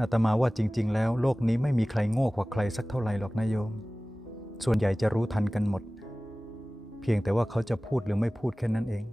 อาตมาว่าจริง ๆ แล้วโลกนี้ไม่มีใครโง่กว่าใครสักเท่าไหร่หรอกนะโยม ส่วนใหญ่จะรู้ทันกันหมด เพียงแต่ว่าเขาจะพูดหรือไม่พูดแค่นั้นเอง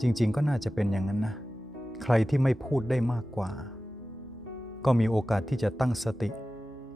จริง ๆ ก็น่าจะเป็นอย่างนั้นนะ ใครที่ไม่พูดได้มากกว่า ก็มีโอกาสที่จะตั้งสติ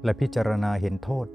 และพิจารณาเห็นโทษ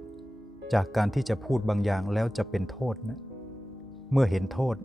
จากการที่จะพูดบางอย่างแล้วจะเป็นโทษนะเมื่อเห็นโทษ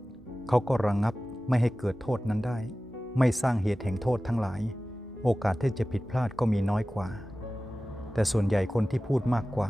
เขาก็ระงงับไม่ให้เกิดโทษนั้นได้ ไม่สร้างเหตุแห่งโทษทั้งหลาย โอกาสที่จะผิดพลาดก็มีน้อยกว่า แต่ส่วนใหญ่คนที่พูดมากกว่า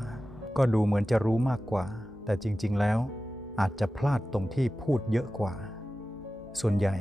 ก็ดูเหมือนจะรู้มากกว่า แต่จริง ๆ แล้วอาจจะพลาดตรงที่พูดเยอะกว่า ส่วนใหญ่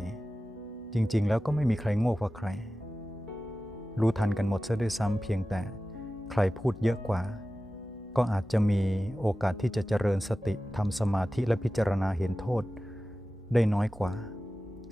จริง ๆ แล้วก็ไม่มีใครโง่กว่าใคร รู้ทันกันหมดซะด้วยซ้ำเพียงแต่ใครพูดเยอะกว่า ก็อาจจะมีโอกาสที่จะเจริญสติทำสมาธิและพิจารณาเห็นโทษ ได้น้อยกว่า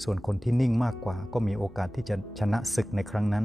ส่วนคนที่นิ่งมากกว่า ก็มีโอกาสที่จะชนะศึกในครั้งนั้น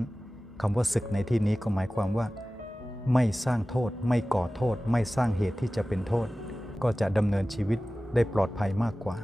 คำว่าศึกในที่นี้ก็หมายความว่า ไม่สร้างโทษ ไม่ก่อโทษ ไม่สร้างเหตุที่จะเป็นโทษ ก็จะดำเนินชีวิตได้ปลอดภัยมากกว่า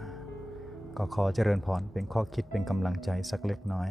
ก็ขอเจริญพรเป็นข้อคิดเป็นกำลังใจสักเล็กน้อย